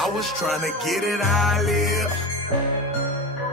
I was trying to get it I live.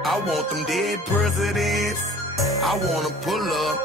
I want them dead presidents. I wanna pull up,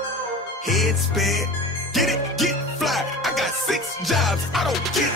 head spin, get it, get fly. I got six jobs, I don't get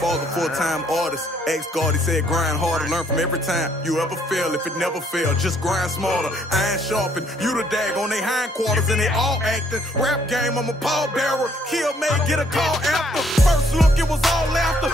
father, full time artist. Ex guard, he said grind harder, learn from every time you ever fail. If it never fail, just grind smarter. Iron sharpen, you the dag on they hindquarters and they all acting. Rap game, I'm a pallbearer. Kill may get a call after. First look, it was all laughter.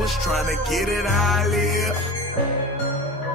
Was trying to get it I live.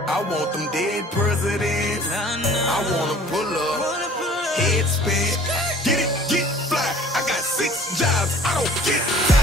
I want them dead presidents. I wanna pull up, head spin, get it, get fly. I got six jobs, I don't get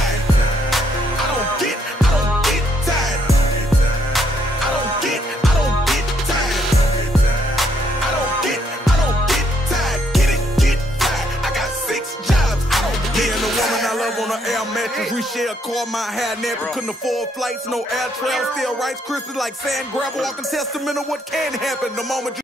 Me and the woman I love on her air mattress. We share a car, my hair nappy. Couldn't afford flights, no air travel. Still Rice Krispies like sand gravel. Walking testament of what can happen the moment you.